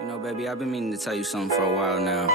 You know, baby, I've been meaning to tell you something for a while now.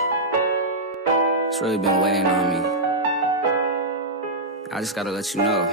It's really been weighing on me. I just gotta let you know.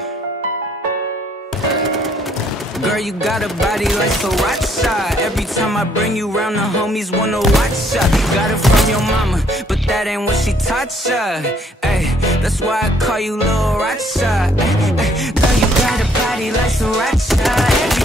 Girl, you got a body like Sriracha. Every time I bring you round, the homies wanna watch ya. You got it from your mama, but that ain't what she taught ya. Ay, that's why I call you Lil Racha. Girl, you got a body like Sriracha. Every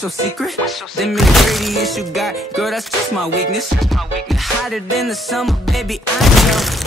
What's your secret? Them ingredients you got, girl, that's just my weakness. Hotter than the summer, baby, I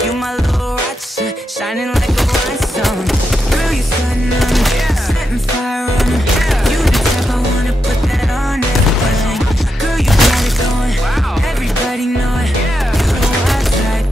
know. You my little Racha, shining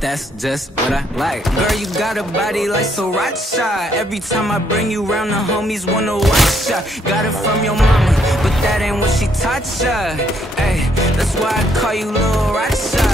that's just what I like. Girl, you got a body like Sriracha. Every time I bring you round, the homies wanna watch ya. Got it from your mama, but that ain't what she taught ya. Ay, that's why I call you Lil Racha.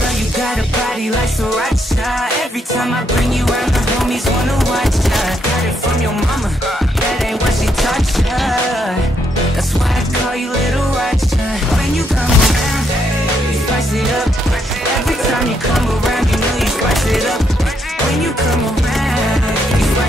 Girl, you got a body like Sriracha. Every time I bring you round, the homies wanna watch ya. Got it from your mama,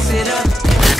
spice it up.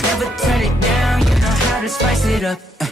Never turn it down, you know how to spice it up. Uh.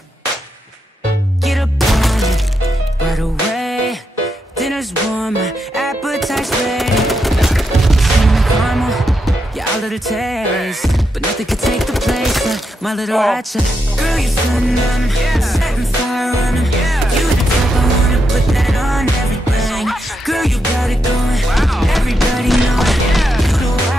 Get up on it right away. Dinner's warm, my appetite's ready. Caramel, yeah, a little taste, but nothing can take the place of my little Racha. Girl, you're stunning on 'em, setting fire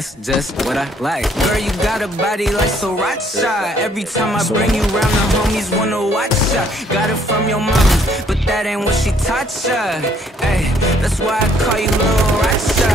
That's just what I like. Girl, you got a body like Sriracha. Every time I bring you round, the homies wanna watch ya. Got it from your mama, but that ain't what she taught ya. Ay, that's why I call you Lil Racha.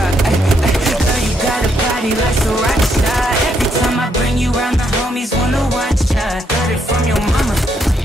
Girl, you got a body like Sriracha. Every time I bring you round, the homies wanna watch ya. Got it from your mama,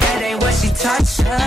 that ain't what she taught ya.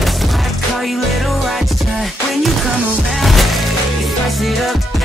That's why I call you Little Racha. When you come around, you spice it up.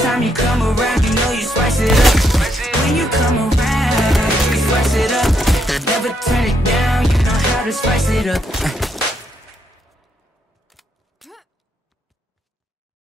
Time you come around, you know you spice it up. When you come around, you spice it up. Never turn it down, you know how to spice it up.